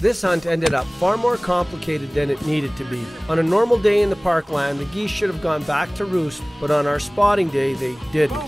This hunt ended up far more complicated than it needed to be. On a normal day in the parkland, the geese should have gone back to roost, but on our spotting day, they didn't.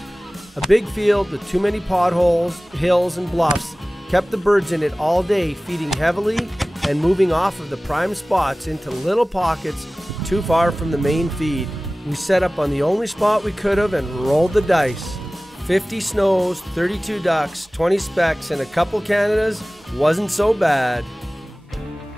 A big field with too many potholes, hills, and bluffs kept the birds in it all day, feeding heavily and moving off of the prime spots into little pockets too far from the main feed. We set up on the only spot we could have and rolled the dice. 50 snows, 32 ducks, 20 specks, and a couple Canadas wasn't so bad.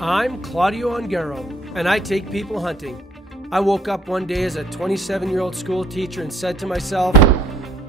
I'm Claudio Ongaro, and I take people hunting. I woke up one day as a 27 year old school teacher and said to myself,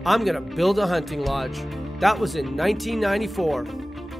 I'm going to build a hunting lodge. That was in 1994.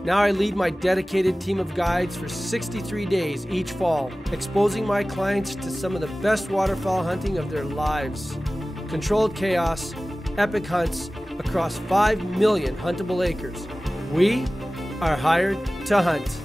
Now I lead my dedicated team of guides for 63 days each fall, exposing my clients to some of the best waterfowl hunting of their lives. Controlled chaos, epic hunts across 5 million huntable acres. We are hired to hunt.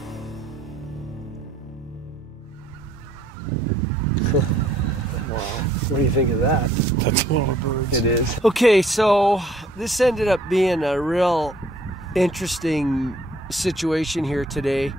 What do you think of that? That's a lot of birds. It is. Okay, so this ended up being a real interesting situation here today.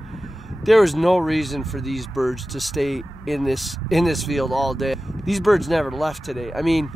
There was no reason for these birds to stay in this in this field all day. These birds never left today. I mean,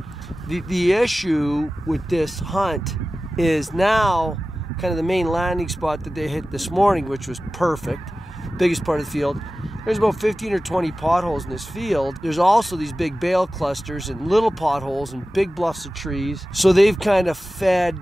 the the issue with this hunt is now kind of the main landing spot that they hit this morning, which was perfect, biggest part of the field. There's about 15 or 20 potholes in this field. There's also these big bale clusters and little potholes and big bluffs of trees. So they've kind of fed,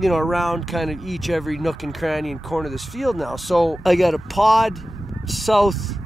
you know, around kind of each every nook and cranny and corner of this field now. So I got a pod south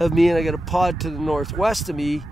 of me and I got a pod to the northwest of me.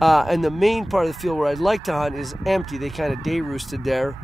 Uh, and the main part of the field where I'd like to hunt is empty. They kind of day roosted there.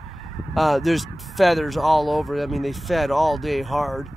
Uh, there's feathers all over. I mean, they fed all day hard.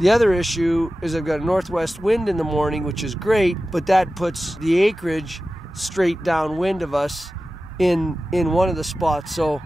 The other issue is I've got a northwest wind in the morning, which is great, but that puts the acreage straight downwind of us in in one of the spots. So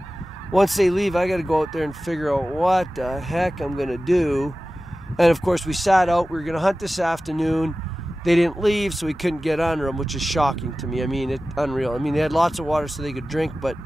once they leave, I got to go out there and figure out what the heck I'm going to do. And of course, we sat out. We were going to hunt this afternoon. They didn't leave, so we couldn't get under them, which is shocking to me. I mean, it unreal. I mean, they had lots of water so they could drink, but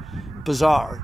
bizarre.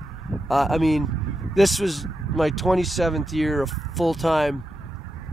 Uh, I mean, this was my 27th year of full time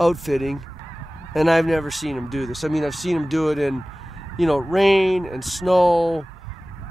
outfitting, and I've never seen him do this. I mean, I've seen him do it in, you know, rain and snow.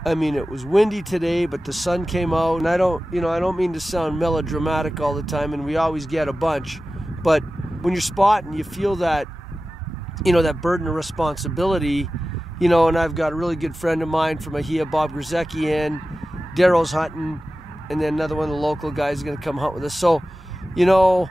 I mean, it was windy today, but the sun came out, and I don't, you know, I don't mean to sound melodramatic all the time, and we always get a bunch, but when you're spotting, you feel that, you know, that burden of responsibility, you know, and I've got a really good friend of mine from Ohio, Bob Grzecki, in. Daryl's hunting, and then another one of the local guys is going to come hunt with us. So, you know,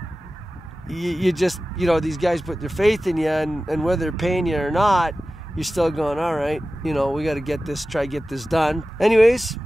you, you just you know these guys put their faith in you and, and whether they're paying you or not you're still going all right you know we got to get this try get this done. Anyways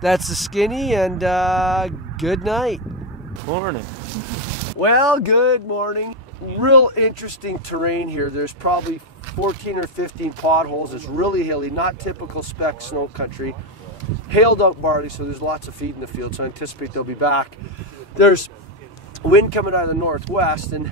that's the skinny and uh, good night. Morning. well good morning. Real interesting terrain here. There's probably 14 or 15 potholes. It's really hilly not typical spec snow country. Hailed out barley so there's lots of feed in the field so i anticipate they'll be back. There's wind coming out of the northwest and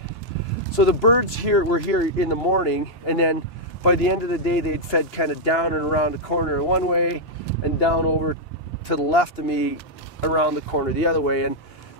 so the birds here were here in the morning and then by the end of the day they'd fed kind of down and around the corner one way and down over to the left of me around the corner the other way and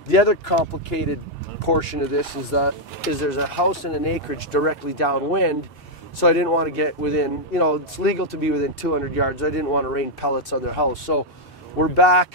the other complicated portion of this is that is there's a house and an acreage directly downwind so I didn't want to get within you know it's legal to be within 200 yards I didn't want to rain pellets on their house so we're back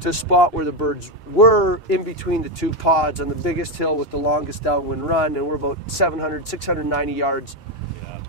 to a spot where the birds were in between the two pods on the biggest hill with the longest downwind run and we're about 700 690 yards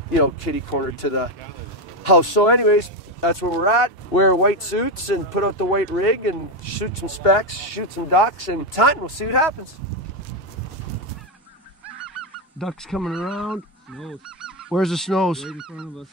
you know kitty corner to the house. So anyways that's where we're at. Wear white suits and put out the white rig and shoot some specks shoot some ducks and hunt we'll see what happens. Ducks coming around. No, where's the snows? Right in front of us.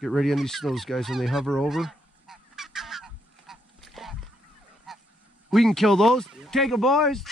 get ready on these snows guys when they hover over we can kill those take it boys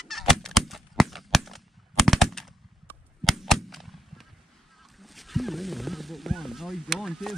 Two anyway, but one. Oh, he's going too.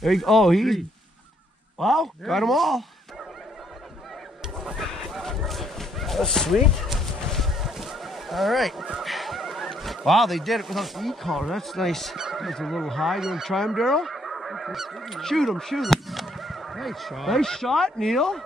There you go. Oh. Three. Wow, There got them is. all. That's sweet. All right. Wow, they did it without the e-collar. That's nice. That's a little high. You want to try him, Daryl? Shoot him, shoot him. Nice shot. Nice shot, Neil.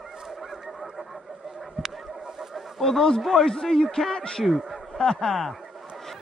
Well, those boys say you can't shoot. that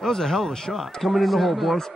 was a hell of a shot. Coming in the hole, boys.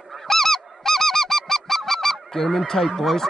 Get him in tight, boys.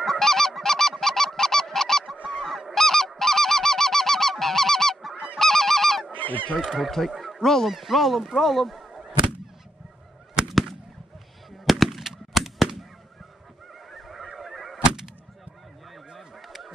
Hold tight, hold tight. Roll him, roll him, roll him.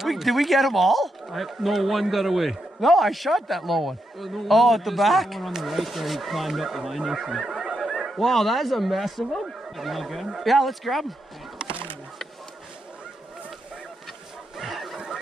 We, did we get them all? I, no, one got away. No, I shot that low one. Uh, no, Oh, one at the missed, back? One on the right there, he climbed up behind us. And, Wow, that's a mess of them. you not get him? Yeah, let's grab them.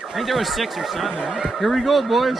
I think there was six or seven. Right? Here we go, boys.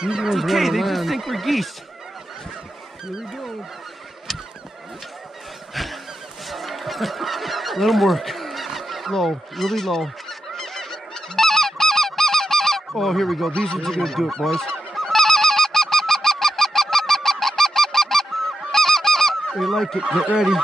These It's okay, wanna they just think we're geese. Here we go. Let them work. Low, really low. Oh, here we go. These are going to do it, boys. They like it. Get ready.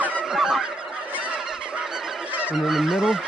And in the middle.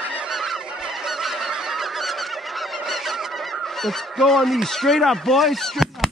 Let's go on these. Straight up, boys. Straight up.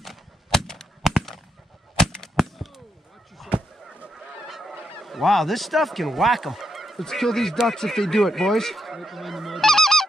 Wow, this stuff can whack them. Let's kill these ducks if they do it, boys.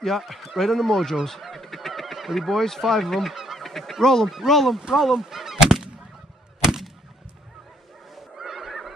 Yeah, right on the mojos. Ready, boys? Five of them. Roll them, roll them, roll them.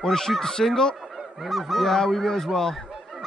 Want to shoot the single? Yeah, we may as well.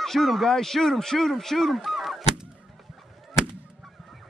Shoot him, guys. Shoot him, shoot him, shoot him.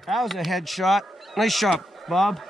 That was a headshot. Nice shot, Bob.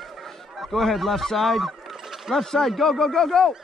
Go ahead, left side. Left side, go, go, go, go.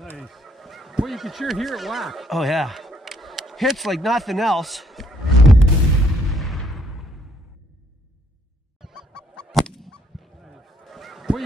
Nice. Well, you can sure hear it whack. Oh, yeah. Hits like nothing else.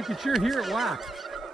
Well, you can sure hear it whack.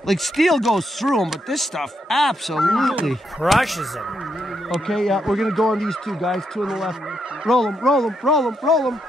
Like steel goes through them, but this stuff absolutely Crushes them. Okay, yeah, we're gonna go on these two guys, two on the left. Roll them, roll them, roll them, roll them.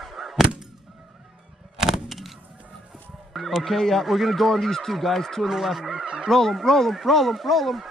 Okay, yeah, we're gonna go on these two guys, two on the left. Roll them, roll them, roll them, roll them.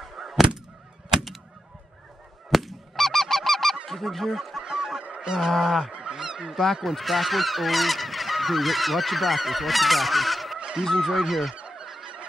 Get in here. Ah, back ones, back ones. Oh, dude, watch your back ones, watch your back ones. These ones right here.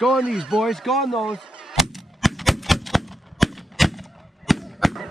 Go on these, boys, go on those.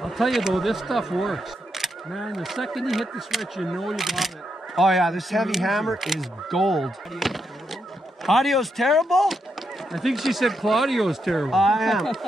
I'll tell you though, this stuff works. Man, the second you hit the switch, you know you got it. Oh yeah, this Hevi-Hammer is gold. Audio's terrible? I think she said Claudio's terrible. I am.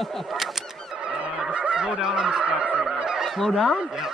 Slow down on the steps right now. Slow down? Yeah.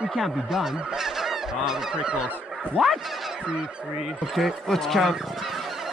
We can't be done. Uh, we're pretty close. What? Three, three. Okay, let's count.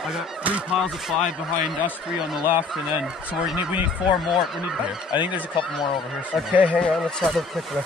I got three piles of five behind us, three on the left, and then so we need we need four more. We need. I think there's a couple more over here. somewhere. Okay, hang on, let's have a quick look.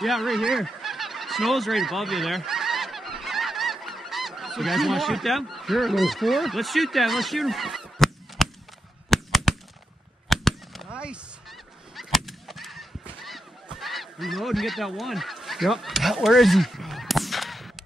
Yeah, right here. Snow's right above you there. So You guys want to shoot them? Sure, those four? Let's shoot them. Let's shoot them. Nice. Reload and get that one. Yep. Where is he?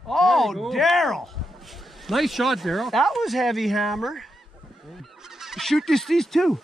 Oh, There you go. Daryl. Nice shot, Daryl. That was Hevi-Hammer. Shoot this, these two.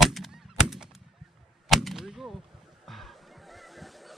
There we go.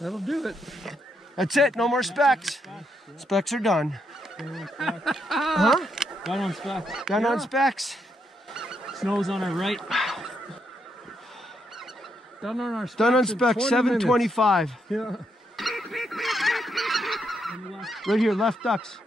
That'll do it. That's it, no more specs. Specs are done. Huh? Gun on spec. Done on specs. Snow's on our right. Done on our specs. Done on specs in specs, 20 725. minutes. Right here, left ducks.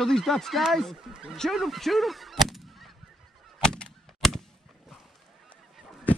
Kill these ducks, guys. Shoot them, shoot them.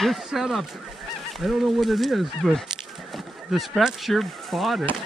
This setup, I don't know what it is, but the spec sure bought it.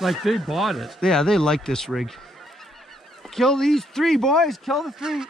Like they bought it. Yeah, they like this rig. Kill these three, boys. Kill the three.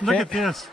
Look at this.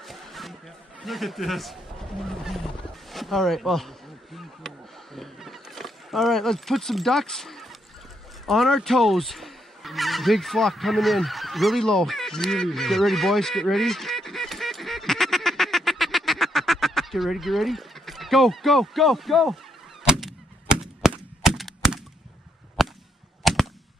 Look at this. All right, well. All right, let's put some ducks on our toes. Big flock coming in, really low. Get ready, boys. Get ready. Get ready, get ready. Go, go, go, go.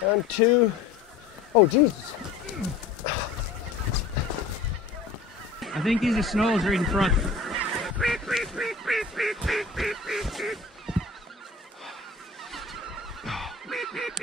One, two. Oh, Jesus. I think these are snows right in front.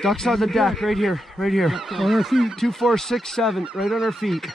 Ducks on the deck, right here, right here. On our feet. Two, four, six, seven, right on our feet.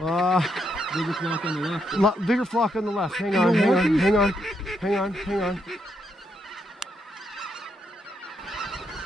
Uh, Bigger flock on the left. lo- bigger flock on the left. Hang on, hang on, hang on, hang on, hang on.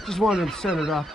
Just wanted to them centered up.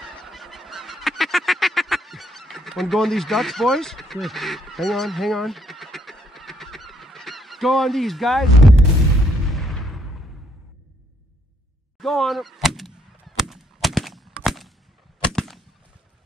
Want to go on these ducks, boys? Hang on, hang on. Go on these, guys. Go on.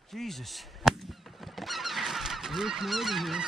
Jesus. There's snow in here.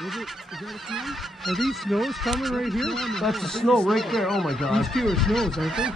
Is it? Is that a snow? Are these snows coming right here? That's the snow right there. Oh my God. These two are snows, aren't they?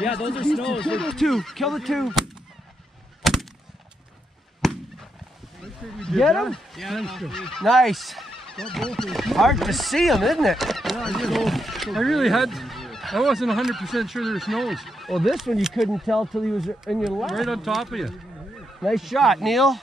Yeah, those are Kill snows. the two. Kill the two. Get him? Yeah, Nice job. Nice. Got both of them. Hard to see him, isn't it? Yeah, I. I really had. I wasn't 100% sure they're snows. Well, this one you couldn't tell till he was in your lap. Right on top of you. Nice shot, Neil.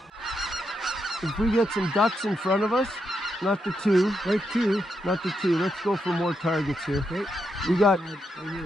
If we get some ducks in front of us, not the two, Right two. not the two. Let's go for more targets here. Right. We got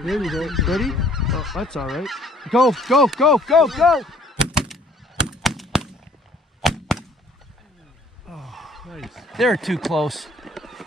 There we go. ready. Oh, that's all right. Go, go, go, go, go. Nice. They're too close.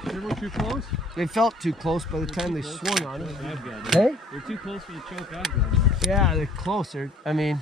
They were too close? They felt too close by the time they swung on us. I've it. Hey? They're too close for the choke I've got. Yeah, they're closer. I mean,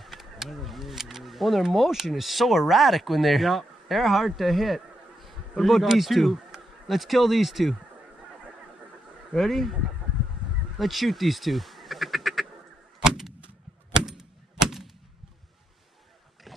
well, their motion is so erratic when they're Yeah. they're hard to hit. What Well, you about these two? two. Let's kill these two. Ready? Let's shoot these two.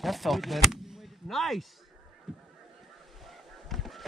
That felt good. Nice.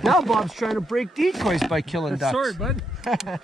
Now Bob's trying to break decoys by killing ducks. Sorry, bud.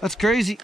That's crazy.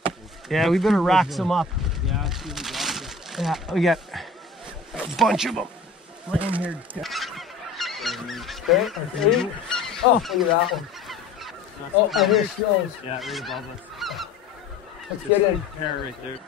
Yeah, we better rack some up. Yeah, it's really got Yeah, we got a bunch of them laying here. Okay, three. Oh, look at that one. Oh, I hear snows. Yeah, right above us. Let's get in. Pair right there.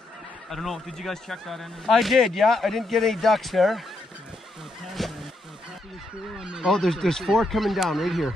I don't know. Did you guys check that in? I did, yeah. I didn't get any ducks there. Oh, there's there's four coming down right here.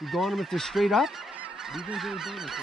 You go on them if they're straight up?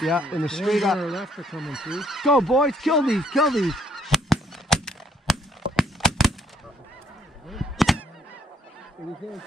Yeah, and they're straight up. left are coming through. Go, boys, kill these, kill these.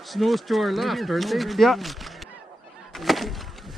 Snows to our left, aren't they? Yeah.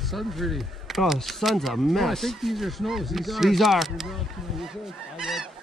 Sun's really. Oh, the sun's a Oh, I mess. think these are snows. These are. These are.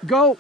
Go.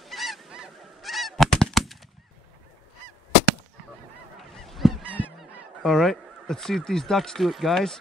All right, let's see if these ducks do it, guys.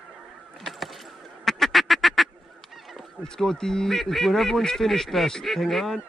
Let's go with the whatever one's finished best. Hang on.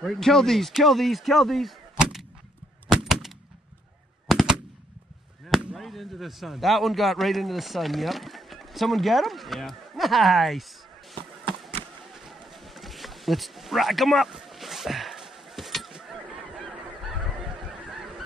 Right Kill these, kill these, kill these. us. Right into the sun. That one got right into the sun, yep. Someone get him? Yeah. Nice. Let's rack them up.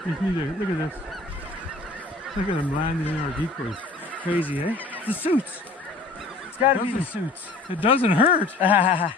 Just need to look at this. Look at them landing in our decoys. Crazy, eh? The suits. It's gotta be the suits. It doesn't hurt.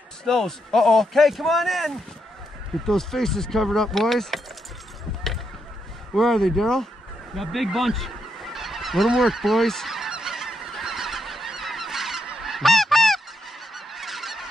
Snows. Uh oh. Okay, come on in. Get those faces covered up, boys. Where are they, Daryl? Got big bunch. Let them work, boys.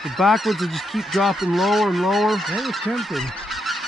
The backwards will just keep dropping lower and lower. That was tempting.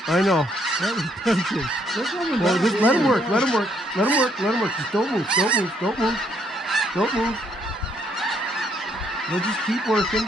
I know. That was tempting. Well, just let them work. Let them work. Let them work. Let them work. Just don't move. Don't move. Don't move. Don't move. They'll just keep working.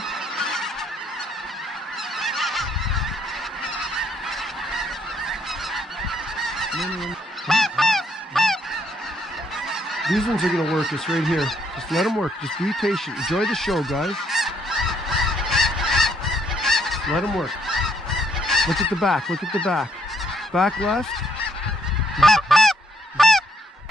These ones are gonna work us right here. Just let them work. Just be patient. Enjoy the show, guys. Let them work. Look at the back. Look at the back. Back left.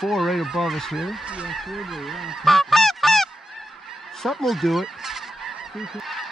Four right above us here. Something will do it.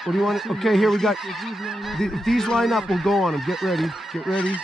What do you want? Okay, here we got. These line up, we'll go on them. Get ready. Get ready.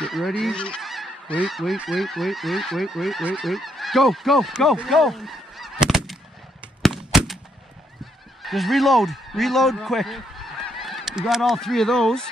Get ready. Wait, wait, wait, wait, wait, wait, wait, wait, wait. Go, go, go, go. Just reload. Reload quick. We got all three of those.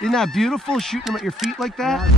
Isn't that beautiful, shooting them at your feet like that?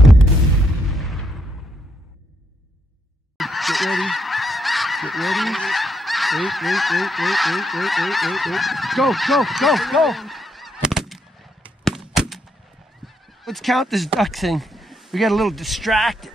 Get ready. Get ready. Wait, wait, wait, wait, wait, wait, wait, wait, wait. Go, go, go, go. Let's count this duck thing. We got a little distracted.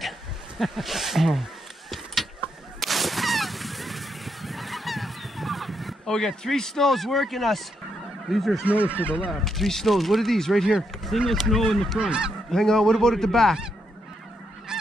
oh, we got three snows working us. These are snows to the left. Three snows. What are these right here? Single snow in the front. Hang on. What about at the back?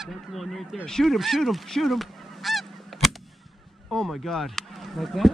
That's one right there. Shoot him, shoot him, shoot him. Oh my God. Like that?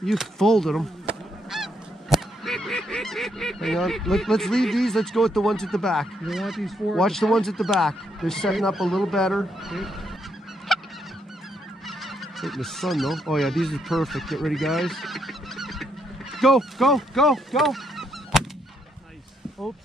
You folded them. Hang on. Let, us leave these. Let's go with the ones at the back. You want these four? Watch the ones at the back. They're setting up a little better. Hitting the sun though. Oh yeah, these are perfect. Get ready, guys. Go, go, go, go. Nice. Oops.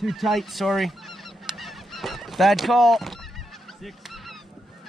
Too tight, sorry. Bad call. Six.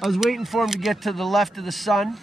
I was waiting for him to get to the left of the sun.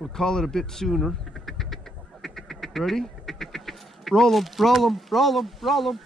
We'll call it a bit sooner. Ready? Roll them, roll them, roll them, roll them.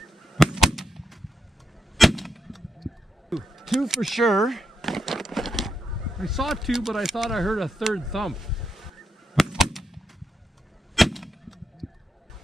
Two for sure. I saw two, but I thought I heard a third thump.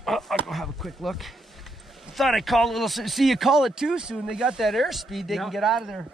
Uh, I'll go have a quick look. I Thought I called a little. See, you call it too soon. They got that airspeed. They Yeah. can get out of there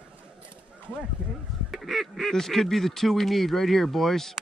quick. Eh? This could be the two we need right here, boys.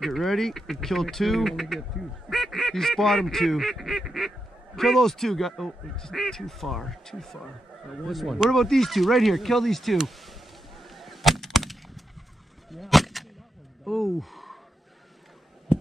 Get ready. We killed Make you two. Only get two. You spot them two. Kill those two, guys. Oh, it's just too far. Too far. This one. What about these two? Right here. Kill these two. Oh,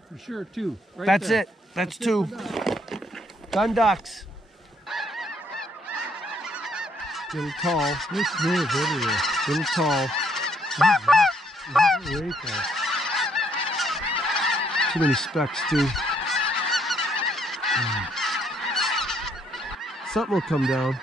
For sure, two. Right that's there. it. That's two. Gun ducks. Little tall. This is everywhere. Little tall. Tall. Too many specks too. Something will come down.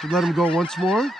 Should let them go once more.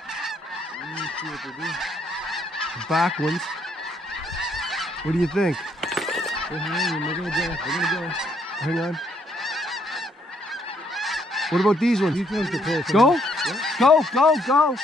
Back ones. What do you think? They're hanging. They're gonna go. They're gonna go. Hang on. What about these ones? These ones. Go, enough. go, go, go.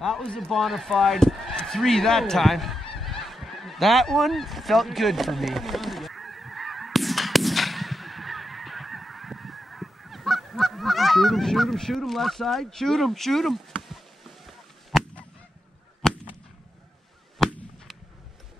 That was a bona fide three that oh. time. That one felt good for me. Shoot him, shoot him, shoot him, left side. Shoot him, shoot him.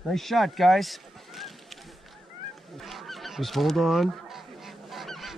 Nice shot, guys. Just hold on.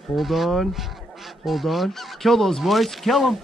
Hold on. Hold on. Kill those boys. Kill them.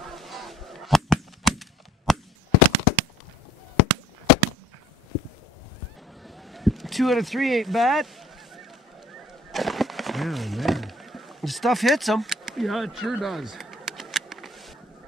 Two out of three ain't bad. Yeah, man. The stuff hits them. Yeah, it sure does.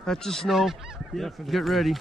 That's just snow. Definitely. Get ready.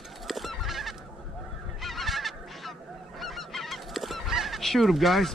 Shoot them, guys.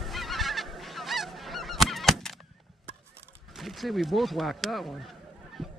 I'd say we both whacked that one.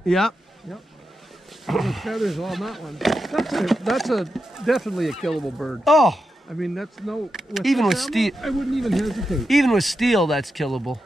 Yeah. The feathers on that one. That's a, that's a definitely a killable bird. Oh, I mean, that's no. With Even with steel- I wouldn't even hesitate. even with steel, that's killable.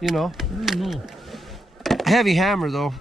You know, I don't know. Hevi-Hammer though.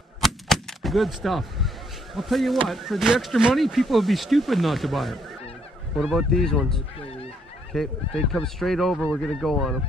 Good stuff. I'll tell you what, for the extra money, people would be stupid not to buy it. What about these ones? Okay, if they come straight over, we're gonna go on them.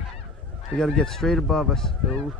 They gotta get straight above us. Oh,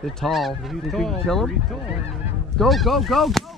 they're tall. Think we can kill them? tall. Go, go, go, go!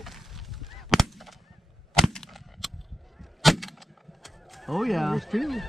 Oh yeah, There's two.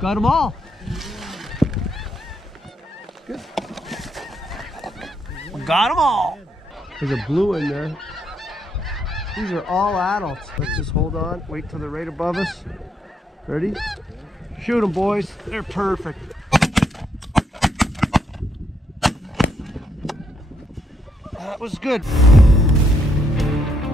got them all. Good. Got them all. There's a blue in there. These are all adults. Let's just hold on. Wait till they're right above us. Ready? Shoot them, boys. They're perfect. That was good.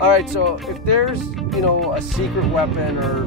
All right, so if there's, you know, a secret weapon or,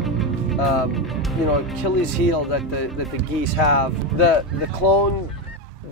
um, you know, Achilles heel that the that the geese have, the the clone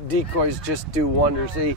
decoys just do wonders. They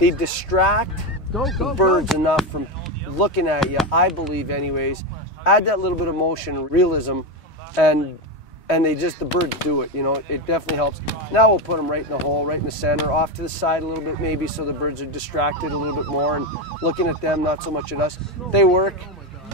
they distract the birds enough from looking at you. I believe, anyways. Add that little bit of motion, realism, and and they just the birds do it. You know, it definitely helps. Now we'll put them right in the hole, right in the center, off to the side a little bit maybe, so the birds are distracted a little bit more and looking at them, not so much at us. They work.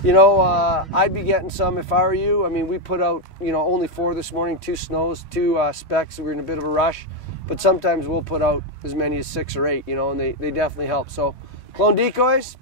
You know, uh, I'd be getting some if I were you. I mean, we put out, you know, only four this morning, two snows, two uh, specks. We we're in a bit of a rush, but sometimes we'll put out as many as six or eight, you know, and they, they definitely help. So, clone decoys,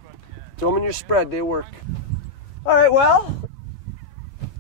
throw them in your spread, they work. All right, well,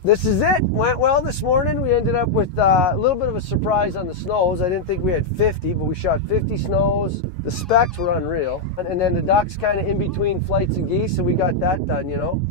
this is it. Went well this morning. We ended up with uh, a little bit of a surprise on the snows. I didn't think we had 50, but we shot 50 snows. The specs were unreal. And, and then the ducks kind of in between flights of geese, and we got that done, you know.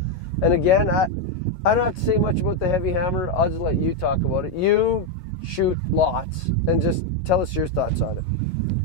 And again, I, I don't have to say much about the Hevi-Hammer. I'll just let you talk about it. You shoot lots, and just tell us your thoughts on it.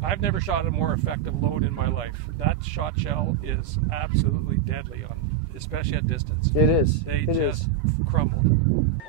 I've never shot a more effective load in my life. That shot shell is absolutely deadly on especially at distance. It is. They it just is. crumble.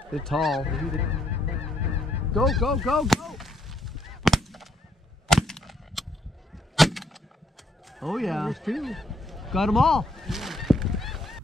They're tall. Go, go, go, go. Oh yeah. Got them all.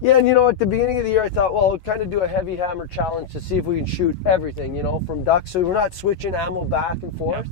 Yeah, and you know, at the beginning of the year, I thought, well, we'll kind of do a Hevi-Hammer challenge to see if we can shoot everything, you know, from ducks. So we're not switching ammo back and forth.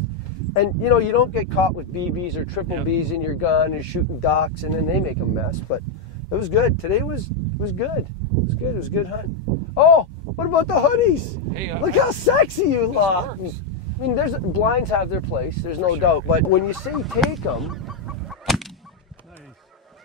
And you know, you don't get caught with BBs or triple Yeah. Bs in your gun and shooting ducks, and then they make a mess. But it was good. Today was was good. It was good. It was a good hunt. Oh, what about the hoodies? Hey, uh, Look how sexy you look. I mean, there's blinds have their place. There's no sure. doubt. But when you say take them,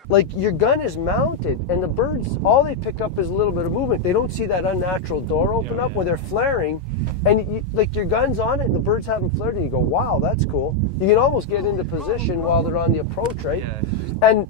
like your gun is mounted, and the birds, all they pick up is a little bit of movement. They don't see that unnatural door open Yeah, up yeah. where they're flaring, and you, like your gun's on it, and the birds haven't flared, and you go, "Wow, that's cool." You can almost get into position while they're on the approach, right? Yeah. And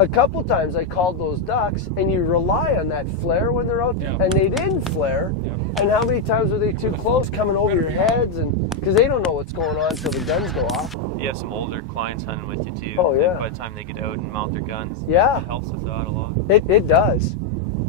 a couple times I called those ducks, and you rely on that flare when they're out, there, Yeah. and they didn't flare. Yeah. And how many times were they too close, coming over your heads, and because they don't know what's going on until the guns go off. You have some older clients hunting with you too. Oh, yeah. By the time they get out and mount their guns, Yeah. it helps with that a lot. It, it does.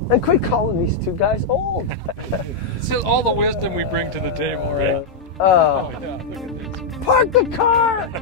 And quit calling these two guys old. It's all the wisdom we bring to the table, right? Oh, Oh yeah, uh, look at this. park the car!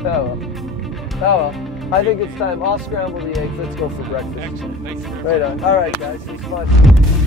oh, well. oh, well. I think it's time. I'll scramble the eggs. Let's go for breakfast. Excellent. Thanks very much. Right on. All right, guys. It's fun.